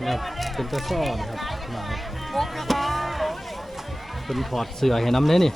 นะครับเป็นกระซ่อนครับพี่น้องครับพกนะคะเป็นถอดเสื้อให้น้ำเด้นี่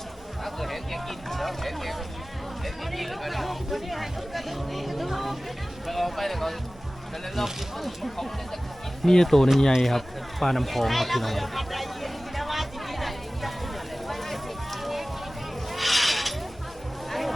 มีตัวใหญ่ๆครับปลาน้ำพองครับพี่น้องครับ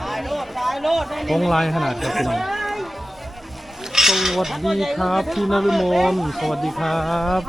ตายโลดตายโลดได้พองลายขนาดครับพี่น้อง สวัสดีครับพี่นฤมลสวัสดีครับ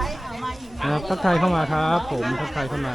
นะครับทักทายเข้ามาครับ ผมทักทายเข้ามา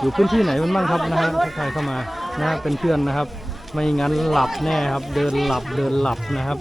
อยู่พื้นที่ไหนมันบ้างครับนะฮะทักทายเข้ามานะเป็นเพื่อนนะครับ ไม่งั้นหลับแน่ครับ เดินหลับเดินหลับนะครับ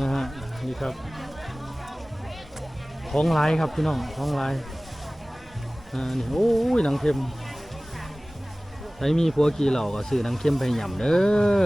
นะฮะนี่ครับท้องลายครับพี่น้องท้องลายอ่านี่โอ้ยหนังเค็มใครมีผัวกี่เหล่าก็ซื้อหนังเค็มไปหย่ำเด้อ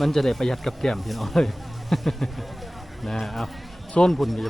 มันจะได้ประหยัดกับแก้มพี่น้องเลย นะเอาโซนพุ่นก็จะ